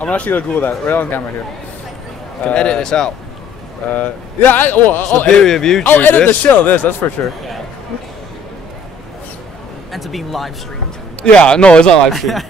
I'm actually gonna Google that right on camera here. You can edit this out. Uh, yeah, I, oh, I'll, the beauty of YouTube, I'll edit the this. shit of this. That's for sure. And to being live streamed. Yeah, no, it's not live streamed.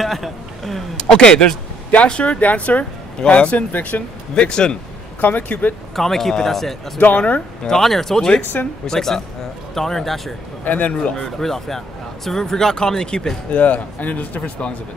okay, there's Dasher, Dancer, Go on. Hanson, Vixen, Vixen. Comet Cupid, Comic Cupid, Uh, that's it. That's what we Donner, got. Donner, told you. Blixen, We said Vixen. that. Donner and Dasher. and then Rudolph. Rudolph, yeah. So we forgot Comet and Cupid. Yeah. yeah. And then there's different spellings of it.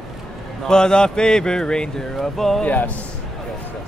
But our favorite reindeer of all. Yes.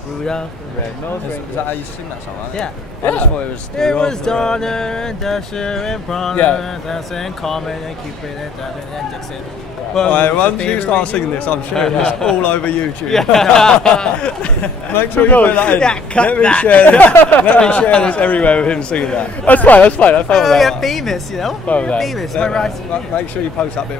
Rudolph. Red nose Is, reindeer. is that how you sing that song? Right? Yeah. I just thought it was. It was Donner and Dasher and Bronner Yeah. and Dancer and Comet and Cupid and Donner and Dixon. All right, once you start singing this, I'm sharing this all over YouTube. Make sure you put that in. Yeah, cut Let me that. share this. Let me share this everywhere with him singing that. That's fine. That's fine. That's fine Oh, yeah, famous, you know? With that. Famous, am I right? Make- sure you post that bit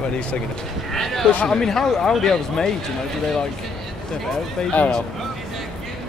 when he's singing it. I mean, how, how are the elves made? You know, do they like? I don't know.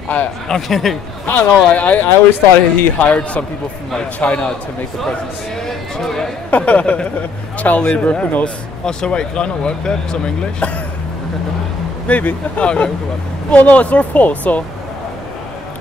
I, I'm kidding. I don't know. I, I, I always thought he hired some people from like China to make the presents. Child labor. Who knows? Oh, so wait, could I not work there because I'm English? Maybe. oh, okay, we can work. Well, no, it's North Pole. So,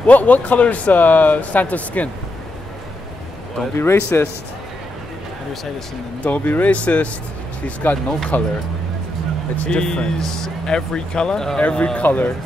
what what color's uh, Santa's skin? Don't be racist. How do you say this in the Don't be racist. He's got no color. It's different. He's every colour. Every color.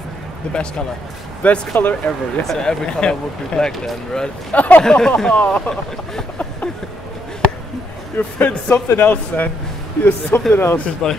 the best colour. Best color ever. Yeah. So every colour would be black then, right? Your friend's something else, man. You're something else. Lots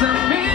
of me